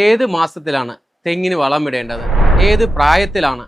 ഏത് മാസത്തിലാണ് തെങ്ങിന് വളം ഇടേണ്ടത്? ഏത് പ്രായത്തിലാണ്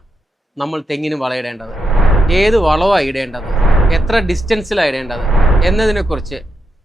നമ്മൾ തെങ്ങിന് വളയിടേണ്ടത് ഏത് വളമാണ് ഇടേണ്ടത്? എത്ര ഡിസ്റ്റൻസിലാണ് ഇടേണ്ടത്? എന്നതിനെക്കുറിച്ച്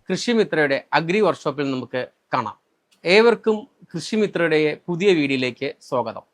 കൃഷിമിത്രയുടെ അഗ്രി വർക്ക്ഷോപ്പിൽ നമുക്ക് കാണാം. ഏവർക്കും കൃഷിമിത്രയുടെ പുതിയ വീഡിയോയിലേക്ക് സ്വാഗതം.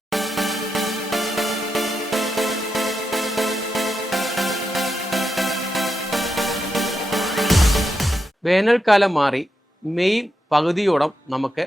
വേനൽക്കാലം മാറി മെയ് പകുതിയോടം നമുക്ക്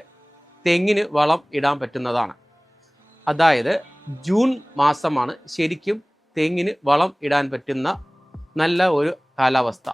തെങ്ങിന് വളം ഇടാൻ പറ്റുന്നതാണ്. അതായത് ജൂൺ മാസമാണ് ശരിക്കും തെങ്ങിന് വളം ഇടാൻ പറ്റുന്ന നല്ല ഒരു കാലാവസ്ഥ.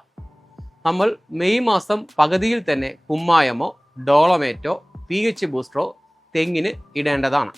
നമ്മൾ മെയ് മാസം പകുതിയിൽ തന്നെ കുമ്മായമോ ഡോളമേറ്റോ പി എച്ച് ബൂസ്റ്ററോ തെങ്ങിന് ഇടേണ്ടതാണ്.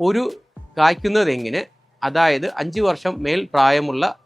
ഒരു കായ്ക്കുന്ന തെങ്ങിന് അതായത് അഞ്ച് വർഷം മേൽ പ്രായമുള്ള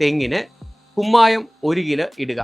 തെങ്ങിന് കുമ്മായം ഒരു കിലോ ഇടുക.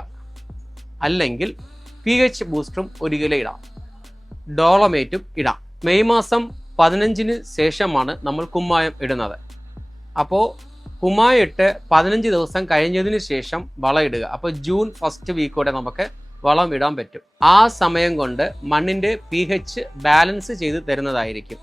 അല്ലെങ്കിൽ പി എച്ച് ബൂസ്റ്ററും ഒരു കിലോ ഇടാം. ഡോളമേറ്റും ഇടാം. മെയ് മാസം പതിനഞ്ചിന് ശേഷമാണ് നമ്മൾ കുമ്മായം ഇടുന്നത്. അപ്പോൾ കുമ്മായം ഇട്ട് പതിനഞ്ച് ദിവസം കഴിഞ്ഞതിന് ശേഷം വളം ഇടുക. അപ്പോൾ ജൂൺ ഫസ്റ്റ് വീക്കോടെ നമുക്ക് വളം ഇടാൻ പറ്റും. ആ സമയം കൊണ്ട് മണ്ണിന്റെ പി എച്ച് ബാലൻസ് ചെയ്ത് തരുന്നതായിരിക്കും.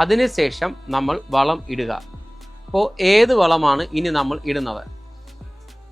അതിനുശേഷം നമ്മൾ വളം ഇടുക. അപ്പോൾ ഏത് വളമാണ് ഇനി നമ്മൾ ഇടുന്നത്?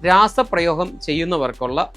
രാസപ്രയോഗം ചെയ്യുന്നവർക്കുള്ള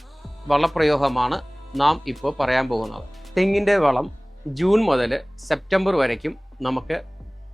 വളപ്രയോഗമാണ് നാം ഇപ്പോൾ പറയാൻ പോകുന്നത്. തെങ്ങിന്റെ വളം ജൂൺ മുതൽ സെപ്റ്റംബർ വരയ്ക്കും നമുക്ക്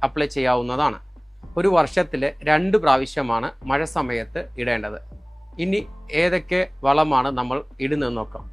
അപ്ലൈ ചെയ്യാവുന്നതാണ്. ഒരു വർഷത്തിൽ രണ്ട് പ്രാവശ്യമാണ് മഴ സമയത്ത് ഇടേണ്ടത്. ഇനി ഏതൊക്കെ വളമാണ് നമ്മൾ ഇടുന്നത് നോക്കാം.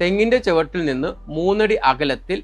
തെങ്ങിന്റെ ചുവട്ടിൽ നിന്ന് മൂന്നടി അകലത്തിൽ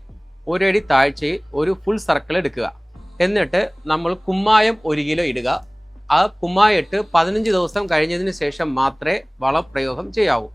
ഒരടി താഴ്ചയിൽ ഒരു ഫുൾ സർക്കിൾ എടുക്കുക. എന്നിട്ട് നമ്മൾ കുമ്മായം ഒരു കിലോ ഇടുക. ആ കുമ്മായിട്ട് പതിനഞ്ച് ദിവസം കഴിഞ്ഞതിന് ശേഷം മാത്രമേ വളപ്രയോഗം ചെയ്യാവൂ.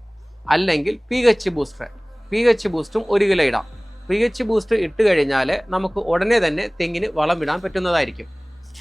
അല്ലെങ്കിൽ P H booster. P H ബൂസ്റ്റും ഒരു കിലോ ഇടാം. പി എച്ച് ബൂസ്റ്റ് ഇട്ട് കഴിഞ്ഞാൽ നമുക്ക് ഉടനെ തന്നെ തെങ്ങിന് വളം ഇടാൻ പറ്റുന്നതായിരിക്കും.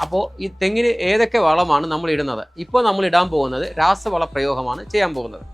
അപ്പോൾ ഈ തെങ്ങിന് ഏതൊക്കെ വളമാണ് നമ്മൾ ഇടുന്നത്? ഇപ്പോൾ നമ്മൾ ഇടാൻ പോകുന്നത് രാസവള പ്രയോഗമാണ് ചെയ്യാൻ പോകുന്നത്.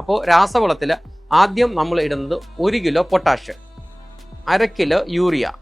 അപ്പോൾ രാസവളത്തിൽ ആദ്യം നമ്മൾ ഇടുന്നത് ഒരു കിലോ പൊട്ടാഷ് അര കിലോ യൂറിയ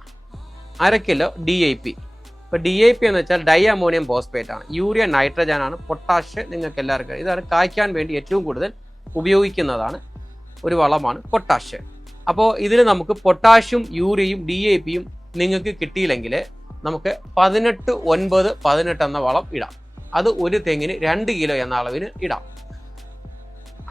അര കിലോ ഡി ഐ പി ഇപ്പോൾ ഡി ഐ പി എന്ന് വെച്ചാൽ ഡൈ അമോണിയം ഫോസ്ഫേറ്റ് ആണ്. യൂറിയ നൈട്രജൻ ആണ്. പൊട്ടാഷ് നിങ്ങൾക്ക് എല്ലാവർക്കും. ഇതാണ് കായ്ക്കാൻ വേണ്ടി ഏറ്റവും കൂടുതൽ ഉപയോഗിക്കുന്നതാണ് ഒരു വളമാണ് പൊട്ടാഷ് അപ്പോൾ ഇതിൽ നമുക്ക് പൊട്ടാഷ്യം യൂറിയയും ഡി എ പിയും നിങ്ങൾക്ക് കിട്ടിയില്ലെങ്കിൽ നമുക്ക് പതിനെട്ട് ഒൻപത് പതിനെട്ട് എന്ന വളം ഇടാം. അത് ഒരു തെങ്ങിന് രണ്ട് കിലോ എന്ന അളവിന് ഇടാം.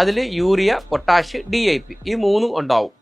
അതിൽ urea potash D A P ഈ മൂന്നും ഉണ്ടാവും.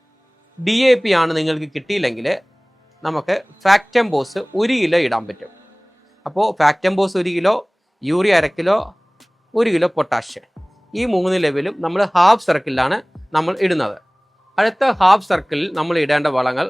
ഡി എ പി ആണ് നിങ്ങൾക്ക് കിട്ടിയില്ലെങ്കിൽ നമുക്ക് ഫാക്റ്റംബോസ് ഒരു കിലോ ഇടാൻ പറ്റും. അപ്പോൾ ഫാക്റ്റംബോസ് ഒരു കിലോ യൂറിയ അര കിലോ ഒരു കിലോ പൊട്ടാഷ് ഈ മൂന്ന് ലെവലും നമ്മൾ ഹാഫ് സർക്കിളിലാണ് നമ്മൾ ഇടുന്നത്. അടുത്ത ഹാഫ് സർക്കിളിൽ നമ്മൾ ഇടേണ്ട വളങ്ങൾ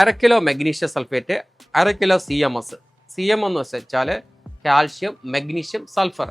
അര കിലോ മഗ്നീഷ്യം സൾഫേറ്റ് അര kilo C M S C M എന്ന് വെച്ചാൽ കാൽഷ്യം മഗ്നീഷ്യം സൾഫർ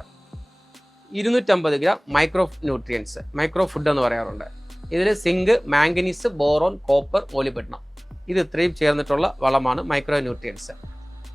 ഇരുന്നൂറ്റമ്പത് gram micro nutrients micro food എന്ന് പറയാറുണ്ട്. ഇതിൽ സിങ്ക് മാംഗനീസ് ബോറോൺ കോപ്പർ ഓലിപെട്ടണം ഇത് ഇത്രയും ചേർന്നിട്ടുള്ള വളമാണ് മൈക്രോ ന്യൂട്രിയൻസ്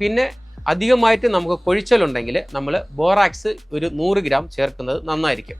പിന്നെ അധികമായിട്ട് നമുക്ക് കൊഴിച്ചലുണ്ടെങ്കിൽ നമ്മൾ ബോറാക്സ് ഒരു നൂറ് ഗ്രാം ചേർക്കുന്നത് നന്നായിരിക്കും.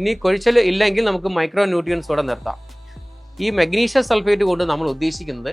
ഇനി കൊഴിച്ചൽ ഇല്ലെങ്കിൽ നമുക്ക് മൈക്രോ ന്യൂട്രിയൻസ് കൂടെ നിർത്താം. ഈ മഗ്നീഷ്യം സൾഫേറ്റ് കൊണ്ട് നമ്മൾ ഉദ്ദേശിക്കുന്നത്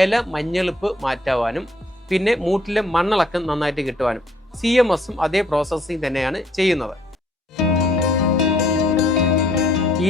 ഏല മഞ്ഞളിപ്പ് മാറ്റാവാനും പിന്നെ മൂട്ടിലെ മണ്ണിളക്കം നന്നായിട്ട് കിട്ടുവാനും സി എം എസും അതേ പ്രോസസ്സിങ് തന്നെയാണ് ചെയ്യുന്നത്.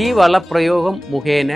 ഈ വളപ്രയോഗം മുഖേന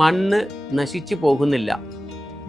മണ്ണ് നശിച്ചു പോകുന്നില്ല.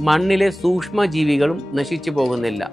മണ്ണിലെ സൂക്ഷ്മജീവികളും നശിച്ചു പോകുന്നില്ല.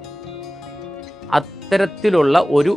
അത്തരത്തിലുള്ള ഒരു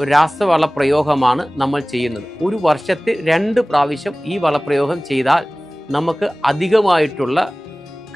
രാസവള പ്രയോഗമാണ് നമ്മൾ ചെയ്യുന്നത്. ഒരു വർഷത്തിൽ രണ്ട് പ്രാവശ്യം ഈ വളപ്രയോഗം ചെയ്താൽ നമുക്ക് അധികമായിട്ടുള്ള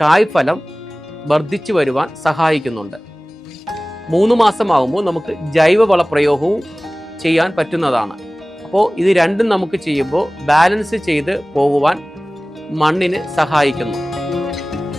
കായ്ഫലം വർദ്ധിച്ചു വരുവാൻ സഹായിക്കുന്നുണ്ട്. മൂന്ന് മാസമാകുമ്പോൾ നമുക്ക് ജൈവ വളപ്രയോഗവും ചെയ്യാൻ പറ്റുന്നതാണ്. അപ്പോൾ ഇത് രണ്ടും നമുക്ക് ചെയ്യുമ്പോൾ ബാലൻസ് ചെയ്ത് പോകുവാൻ മണ്ണിന് സഹായിക്കുന്നു.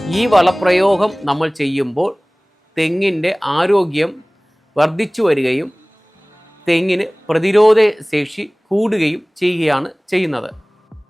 ഈ വളപ്രയോഗം നമ്മൾ ചെയ്യുമ്പോൾ തെങ്ങിന്റെ ആരോഗ്യം വർദ്ധിച്ചു വരികയും തെങ്ങിന് പ്രതിരോധ ശേഷി കൂടുകയും ചെയ്യുകയാണ് ചെയ്യുന്നത്.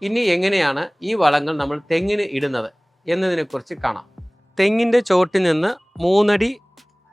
ഇനി എങ്ങനെയാണ് ഈ വളങ്ങൾ നമ്മൾ തെങ്ങിന് ഇടുന്നത് എന്നതിനെക്കുറിച്ച് കാണാം. തെങ്ങിന്റെ ചോട്ടിൽ നിന്ന് മൂന്നടി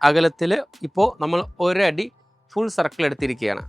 അകലത്തിൽ ഇപ്പോൾ നമ്മൾ ഒരടി ഫുൾ സർക്കിൾ എടുത്തിരിക്കുകയാണ്.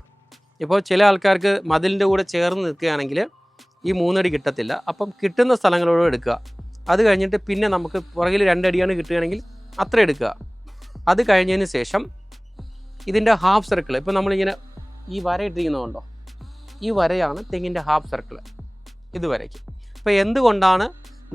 ഇപ്പോൾ ചില ആൾക്കാർക്ക് മതിലിന്റെ കൂടെ ചേർന്ന് നിൽക്കുകയാണെങ്കിൽ ഈ മൂന്നടി കിട്ടത്തില്ല. അപ്പം കിട്ടുന്ന സ്ഥലങ്ങളോട് എടുക്കുക. അത് കഴിഞ്ഞിട്ട് പിന്നെ നമുക്ക് പുറകിൽ രണ്ടടിയാണ് കിട്ടുകയാണെങ്കിൽ അത്ര എടുക്കുക. അത് കഴിഞ്ഞതിന് ശേഷം ഇതിന്റെ ഹാഫ് സർക്കിൾ ഇപ്പോൾ നമ്മളിങ്ങനെ ഈ വര ഇട്ടിരിക്കുന്നതുകൊണ്ടോ ഈ വരയാണ് തെങ്ങിന്റെ ഹാഫ് സർക്കിൾ ഇത് വരയ്ക്ക് അപ്പോൾ എന്തുകൊണ്ടാണ്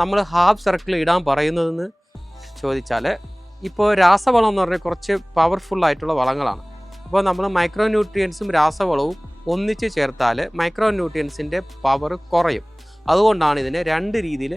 നമ്മൾ ഹാഫ് സർക്കിൾ ഇടാൻ പറയുന്നതെന്ന് ചോദിച്ചാൽ ഇപ്പോൾ രാസവളം എന്ന് പറഞ്ഞാൽ കുറച്ച് പവർഫുൾ ആയിട്ടുള്ള വളങ്ങളാണ്. അപ്പോൾ നമ്മൾ മൈക്രോ ന്യൂട്രിയൻസും രാസവളവും ഒന്നിച്ച് ചേർത്താൽ മൈക്രോ ന്യൂട്രിയൻസിന്റെ പവർ കുറയും. അതുകൊണ്ടാണ് ഇതിനെ രണ്ട് രീതിയിൽ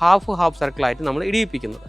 ഹാഫ് ഹാഫ് സർക്കിളായിട്ട് നമ്മൾ ഇടിയിപ്പിക്കുന്നത്.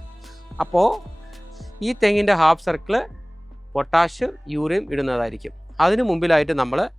അപ്പോൾ ഈ തെങ്ങിന്റെ ഹാഫ് സർക്കിൾ പൊട്ടാഷ് യൂറിയം ഇടുന്നതായിരിക്കും. അതിനു മുമ്പിലായിട്ട് നമ്മൾ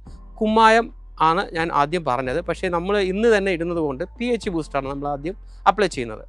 കുമ്മായം ആണ് ഞാൻ ആദ്യം പറഞ്ഞത്. പക്ഷേ നമ്മൾ ഇന്ന് തന്നെ ഇടുന്നത് കൊണ്ട് പി എച്ച് ബൂസ്റ്റാണ് നമ്മൾ ആദ്യം അപ്ലൈ ചെയ്യുന്നത്.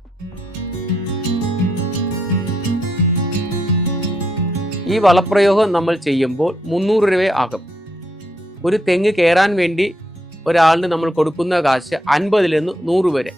ഈ വളപ്രയോഗം നമ്മൾ ചെയ്യുമ്പോൾ മുന്നൂറ് രൂപ ആകും. ഒരു തെങ്ങ് കയറാൻ വേണ്ടി ഒരാളിന് നമ്മൾ കൊടുക്കുന്ന കാശ് അൻപതിൽ നിന്ന് നൂറ് വരെ.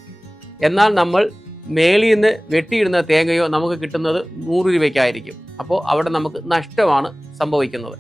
എന്നാൽ നമ്മൾ മേളിൽ നിന്ന് വെട്ടിയിടുന്ന തേങ്ങയോ നമുക്ക് കിട്ടുന്നത് നൂറ് രൂപയ്ക്കായിരിക്കും. അപ്പോൾ അവിടെ നമുക്ക് നഷ്ടമാണ് സംഭവിക്കുന്നത്.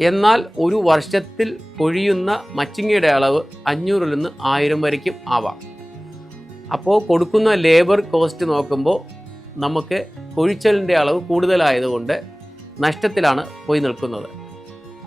എന്നാൽ ഒരു വർഷത്തിൽ കൊഴിയുന്ന മച്ചിങ്ങയുടെ അളവ് അഞ്ഞൂറിൽ നിന്ന് ആയിരം വരയ്ക്കും ആവാം. അപ്പോൾ കൊടുക്കുന്ന ലേബർ കോസ്റ്റ് നോക്കുമ്പോൾ നമുക്ക് കൊഴിച്ചലിന്റെ അളവ് കൂടുതലായതുകൊണ്ട് നഷ്ടത്തിലാണ് പോയി നിൽക്കുന്നത്.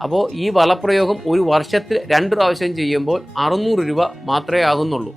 അപ്പോൾ ഈ വളപ്രയോഗം ഒരു വർഷത്തിൽ രണ്ട് പ്രാവശ്യം ചെയ്യുമ്പോൾ അറുന്നൂറ് രൂപ മാത്രമേ ആകുന്നുള്ളൂ.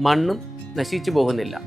മണ്ണും നശിച്ചു പോകുന്നില്ല.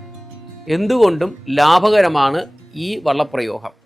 എന്തുകൊണ്ടും ലാഭകരമാണ് ഈ വളപ്രയോഗം.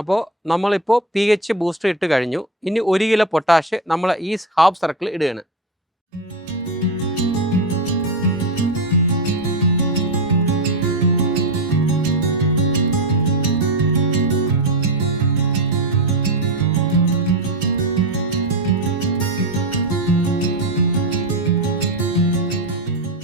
അപ്പോൾ നമ്മളിപ്പോൾ പി എച്ച് ബൂസ്റ്റർ ഇട്ട് കഴിഞ്ഞു. ഇനി ഒരു കിലോ പൊട്ടാഷ് നമ്മൾ ഈ ഹാഫ് സർക്കിൾ ഇടുകയാണ്.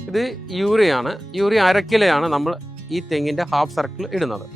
ഇത് യൂറിയാണ് യൂറിയ അരക്കിലയാണ് നമ്മൾ ഈ തെങ്ങിന്റെ ഹാഫ് സർക്കിൾ ഇടുന്നത്.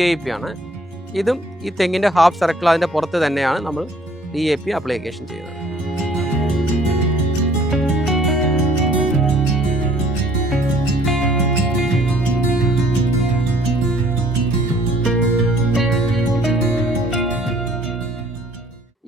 ഐ പി ആണ്. ഇതും ഈ തെങ്ങിന്റെ ഹാഫ് സർക്കിൾ അതിന്റെ പുറത്ത് തന്നെയാണ് നമ്മൾ ഡി എ പി അപ്ലിക്കേഷൻ ചെയ്യുന്നത്.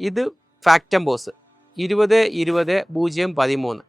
ഇത് ഫാക്റ്റംബോസ് ഇരുപത് ഇരുപത് പൂജ്യം പതിമൂന്ന്.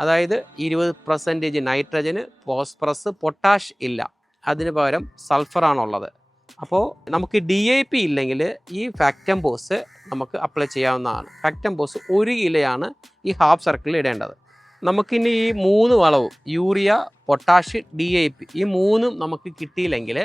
അതായത് ഇരുപത് പെർസെന്റേജ് നൈട്രജന് ഫോസ്ഫറസ് പൊട്ടാഷ് ഇല്ല. അതിന് പകരം സൾഫറാണുള്ളത് അപ്പോൾ നമുക്ക് ഡി ഐ പി ഇല്ലെങ്കിൽ ഈ ഫാക്ടംബോസ് നമുക്ക് അപ്ലൈ ചെയ്യാവുന്നതാണ്. ഫാക്ടംബോസ് ഒരു കിലയാണ് ഈ ഹാഫ് സർക്കിളിൽ ഇടേണ്ടത്. നമുക്കിനി ഈ മൂന്ന് വളവും urea potash D I P ഈ മൂന്നും നമുക്ക് കിട്ടിയില്ലെങ്കിൽ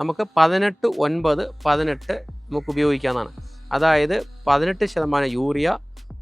നമുക്ക് പതിനെട്ട് ഒൻപത് പതിനെട്ട് നമുക്ക് ഉപയോഗിക്കാവുന്നതാണ്. അതായത് പതിനെട്ട് ശതമാനം യൂറിയ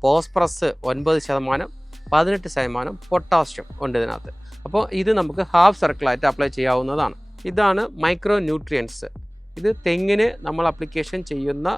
ഫോസ്ഫറസ് ഒൻപത് ശതമാനം പതിനെട്ട് ശതമാനം പൊട്ടാസ്യം ഉണ്ട് ഇതിനകത്ത്. അപ്പോൾ ഇത് നമുക്ക് ഹാഫ് സർക്കിളായിട്ട് അപ്ലൈ ചെയ്യാവുന്നതാണ്. ഇതാണ് മൈക്രോ ന്യൂട്രിയൻസ് ഇത് തെങ്ങിന് നമ്മൾ അപ്ലിക്കേഷൻ ചെയ്യുന്ന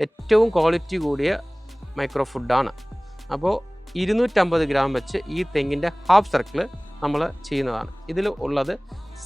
ഏറ്റവും ക്വാളിറ്റി കൂടിയ മൈക്രോ ഫുഡാണ് അപ്പോൾ ഇരുന്നൂറ്റമ്പത് ഗ്രാം വെച്ച് ഈ തെങ്ങിന്റെ ഹാഫ് സർക്കിൾ നമ്മൾ ചെയ്യുന്നതാണ്. ഇതിൽ ഉള്ളത്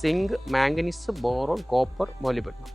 zinc manganese boron copper molybdenum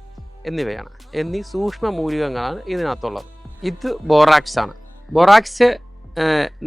എന്നിവയാണ്. എന്നീ സൂക്ഷ്മ മൂലികങ്ങളാണ് ഇതിനകത്തുള്ളത്. ഇത് ബോറാക്സ് ആണ്. ബോറാക്സ്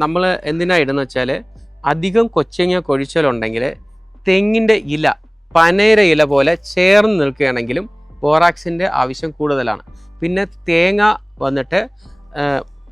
നമ്മൾ എന്തിനാണ് ഇടുന്ന വെച്ചാൽ അധികം കൊച്ചങ്ങ കൊഴിച്ചലുണ്ടെങ്കിൽ തെങ്ങിന്റെ ഇല പനയുടെ ഇല പോലെ ചേർന്ന് നിൽക്കുകയാണെങ്കിലും ബോറാക്സിന്റെ ആവശ്യം കൂടുതലാണ്. പിന്നെ തേങ്ങ വന്നിട്ട്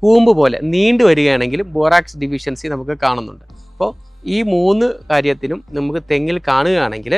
കൂമ്പ് പോലെ നീണ്ടു വരികയാണെങ്കിൽ ബോറാക്സ് ഡിഫിഷ്യൻസി നമുക്ക് കാണുന്നുണ്ട്. അപ്പോൾ ഈ മൂന്ന് കാര്യത്തിനും നമുക്ക് തെങ്ങിൽ കാണുകയാണെങ്കിൽ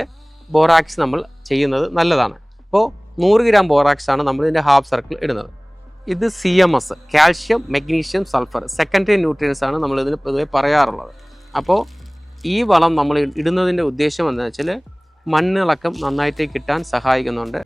ബോറാക്സ് നമ്മൾ ചെയ്യുന്നത് നല്ലതാണ്. അപ്പോൾ നൂറ് ഗ്രാം ബോറാക്സ് ആണ് നമ്മൾ ഇതിന്റെ ഹാഫ് സർക്കിൾ ഇടുന്നത്. ഇത് C M S calcium magnesium sulphur secondary nutrients ആണ് നമ്മൾ ഇതിന് പൊതുവെ പറയാറുള്ളത്. അപ്പോൾ ഈ വളം നമ്മൾ ഇടുന്നതിന്റെ ഉദ്ദേശം എന്താണെന്ന് വെച്ചാൽ മണ്ണിളക്കം നന്നായിട്ട് കിട്ടാൻ സഹായിക്കുന്നുണ്ട്.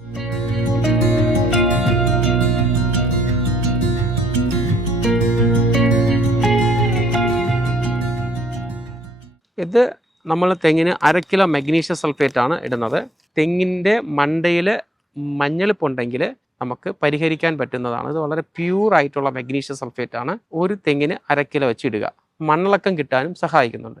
ഇത് നമ്മൾ തെങ്ങിന് അര കിലോ മഗ്നീഷ്യം സൾഫേറ്റ് ആണ് ഇടുന്നത്. തെങ്ങിന്റെ മണ്ടയിൽ മഞ്ഞളിപ്പുണ്ടെങ്കിൽ നമുക്ക് പരിഹരിക്കാൻ പറ്റുന്നതാണ്. ഇത് വളരെ പ്യൂർ ആയിട്ടുള്ള മഗ്നീഷ്യം സൾഫേറ്റ് ആണ്. ഒരു തെങ്ങിന് അര കിലോ വെച്ച് ഇടുക. മണ്ണിളക്കം കിട്ടാനും സഹായിക്കുന്നുണ്ട്.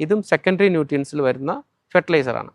ഇതും സെക്കൻഡറി ന്യൂട്രിയൻസിൽ വരുന്ന ഫെർട്ടിലൈസറാണ്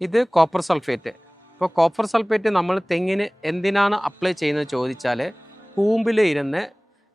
ഇത് കോപ്പർ സൾഫേറ്റ് ഇപ്പോൾ കോപ്പർ സൾഫേറ്റ് നമ്മൾ തെങ്ങിന് എന്തിനാണ് അപ്ലൈ ചെയ്യുന്നത് ചോദിച്ചാൽ കൂമ്പിൽ ഇരുന്ന്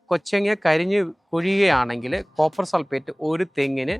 കൊച്ചങ്ങ കരിഞ്ഞ് കൊഴിയുകയാണെങ്കിൽ കോപ്പർ സൾഫേറ്റ് ഒരു തെങ്ങിന്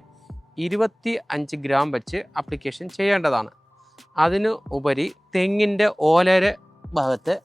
ഇരുപത്തി അഞ്ച് ഗ്രാം വെച്ച് അപ്ലിക്കേഷൻ ചെയ്യേണ്ടതാണ്. അതിന് ഉപരി തെങ്ങിന്റെ ഓലര ഭാഗത്ത്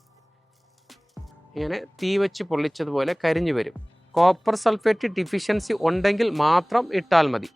ഇങ്ങനെ തീ വെച്ച് പൊള്ളിച്ചതുപോലെ കരിഞ്ഞു വരും. കോപ്പർ സൾഫേറ്റ് ഡിഫിഷ്യൻസി ഉണ്ടെങ്കിൽ മാത്രം ഇട്ടാൽ മതി.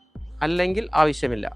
അല്ലെങ്കിൽ ആവശ്യമില്ല.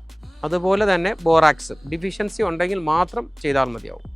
അതുപോലെ തന്നെ ബോറാക്സ് ഡിഫിഷ്യൻസി ഉണ്ടെങ്കിൽ മാത്രം ചെയ്താൽ മതിയാവും.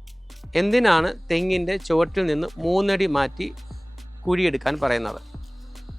എന്തിനാണ് തെങ്ങിന്റെ ചുവട്ടിൽ നിന്ന് മൂന്നടി മാറ്റി കുഴിയെടുക്കാൻ പറയുന്നത്?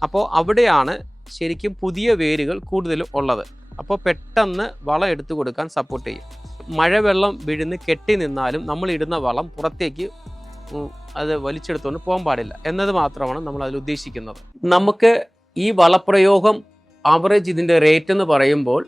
അപ്പോൾ അവിടെയാണ് ശരിക്കും പുതിയ വേരുകൾ കൂടുതലും ഉള്ളത്. അപ്പോൾ പെട്ടെന്ന് വളം എടുത്തു കൊടുക്കാൻ സപ്പോർട്ട് ചെയ്യും. മഴവെള്ളം വീഴുന്ന് കെട്ടി നിന്നാലും നമ്മൾ ഇടുന്ന വളം പുറത്തേക്ക് അത് വലിച്ചെടുത്തുകൊണ്ട് പോകാൻ പാടില്ല. എന്നത് മാത്രമാണ് നമ്മൾ അതിൽ ഉദ്ദേശിക്കുന്നത്. നമുക്ക് ഈ വളപ്രയോഗം ആവറേജ് ഇതിന്റെ റേറ്റ് എന്ന് പറയുമ്പോൾ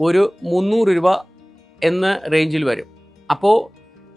ഒരു മുന്നൂറ് രൂപ എന്ന റേഞ്ചിൽ വരും. അപ്പോൾ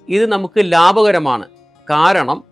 ഇത് നമുക്ക് ലാഭകരമാണ്. കാരണം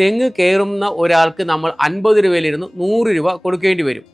തെങ്ങ് കയറുന്ന ഒരാൾക്ക് നമ്മൾ അൻപത് രൂപയിലിരുന്ന് നൂറ് രൂപ കൊടുക്കേണ്ടി വരും.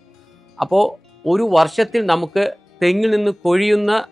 അപ്പോൾ ഒരു വർഷത്തിൽ നമുക്ക് തെങ്ങിൽ നിന്ന് കൊഴിയുന്ന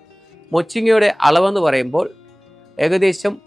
മൊച്ചിങ്ങയുടെ അളവെന്ന് പറയുമ്പോൾ ഏകദേശം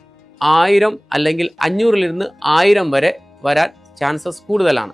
ആയിരം അല്ലെങ്കിൽ അഞ്ഞൂറിലിരുന്ന് ആയിരം വരെ വരാൻ ചാൻസസ് കൂടുതലാണ്.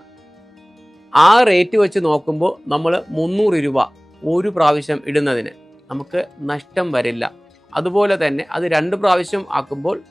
ആ റേറ്റ് വെച്ച് നോക്കുമ്പോൾ നമ്മൾ മുന്നൂറ് രൂപ ഒരു പ്രാവശ്യം ഇടുന്നതിന്. നമുക്ക് നഷ്ടം വരില്ല. അതുപോലെ തന്നെ അത് രണ്ട് പ്രാവശ്യം ആക്കുമ്പോൾ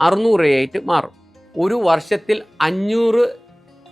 അറുന്നൂറ് രൂപയായിട്ട് മാറും. ഒരു വർഷത്തിൽ അഞ്ഞൂറ്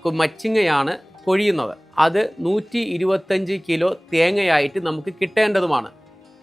മച്ചിങ്ങയാണ് കൊഴിയുന്നത്. അത് നൂറ്റി ഇരുപത്തഞ്ച് കിലോ തേങ്ങയായിട്ട് നമുക്ക് കിട്ടേണ്ടതുമാണ്.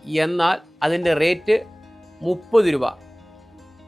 എന്നാൽ അതിന്റെ റേറ്റ് മുപ്പത് രൂപ.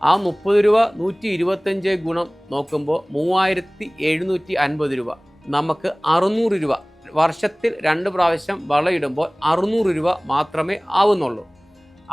ആ മുപ്പത് രൂപ നൂറ്റി ഇരുപത്തഞ്ച് ഗുണം നോക്കുമ്പോൾ മൂവായിരത്തി എഴുന്നൂറ്റി അൻപത് രൂപ. നമുക്ക് അറുന്നൂറ് രൂപ. വർഷത്തിൽ രണ്ട് പ്രാവശ്യം വളയിടുമ്പോൾ അറുന്നൂറ് രൂപ മാത്രമേ ആവുന്നുള്ളൂ.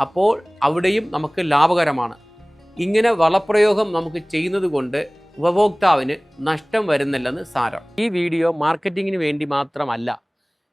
അപ്പോൾ അവിടെയും നമുക്ക് ലാഭകരമാണ്. ഇങ്ങനെ വളപ്രയോഗം നമുക്ക് ചെയ്യുന്നത് കൊണ്ട് ഉപഭോക്താവിന് നഷ്ടം വരുന്നില്ലെന്ന് സാരം. ഈ വീഡിയോ മാർക്കറ്റിങ്ങിന് വേണ്ടി മാത്രമല്ല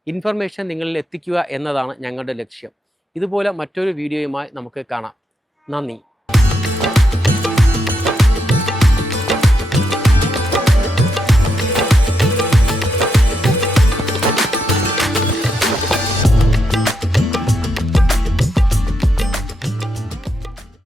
ഇൻഫർമേഷൻ നിങ്ങളിൽ എത്തിക്കുക എന്നതാണ് ഞങ്ങളുടെ ലക്ഷ്യം. ഇതുപോലെ മറ്റൊരു വീഡിയോയുമായി നമുക്ക് കാണാം. നന്ദി.